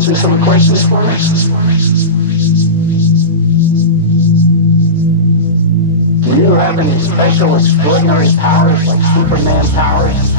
answer some questions for me? Do you have any special, extraordinary powers, like Superman powers?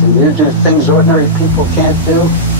Can you do things ordinary people can't do?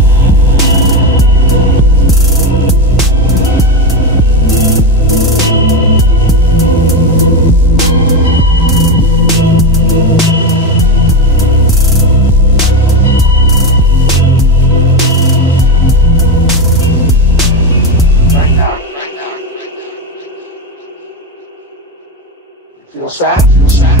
What's that? What's that?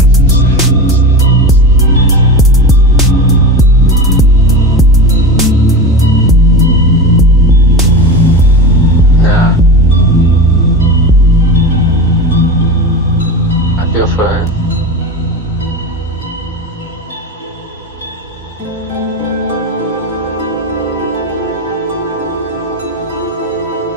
I feel fine.